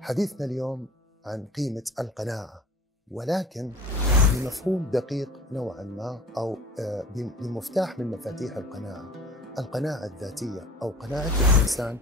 حديثنا اليوم عن قيمة القناعة ولكن بمفهوم دقيق نوعا ما أو آه، بمفتاح من مفاتيح القناعة. القناعة الذاتية أو قناعة الإنسان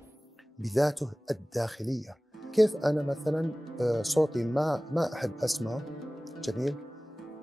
بذاته الداخلية. كيف أنا مثلا آه، صوتي ما ما أحب أسمعه؟ جميل.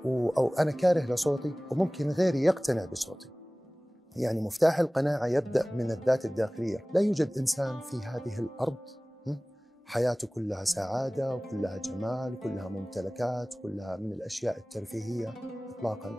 أو أنا كاره لصوتي وممكن غيري يقتنع بصوتي. يعني مفتاح القناعة يبدأ من الذات الداخلية. لا يوجد إنسان في هذه الأرض حياته كلها سعادة وكلها جمال وكلها ممتلكات وكلها من الأشياء الترفيهية إطلاقا.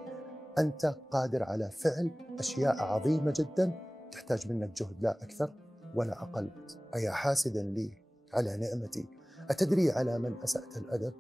أنت قادر على فعل أشياء عظيمة جدا تحتاج منك جهد لا أكثر ولا أقل. أيا حاسدا لي على نعمتي؟ أتدري على من أسأت الأدب؟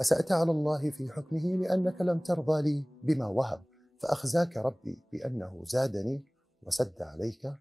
أسأت على الله في حكمه لأنك لم ترضى لي بما وهب. فأخزاك ربي بأنه زادني وسد عليك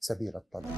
سبيل الطلب.